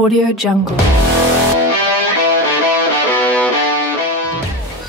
Audio Jungle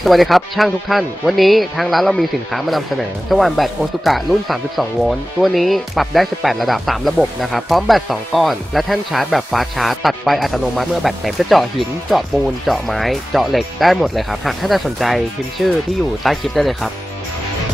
สวัสดีครับ ช่างทุกท่าน วันนี้ทางร้านเรามีสินค้ามานำเสนอสว่านแบตโอซุกะรุ่น 32 โวลต์ ตัวนี้ปรับได้ 18 ระดับ 3 ระบบนะครับ พร้อมแบต 2 ก้อน และแท่นชาร์จแบบฟ้าชาร์จตัดไฟอัตโนมัติเมื่อแบตเต็ม จะเจาะหิน เจาะปูน เจาะไม้ เจาะเหล็กได้หมดเลยครับ หากท่านสนใจพิมพ์ชื่อที่อยู่ใต้คลิปได้เลยครับ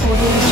Audio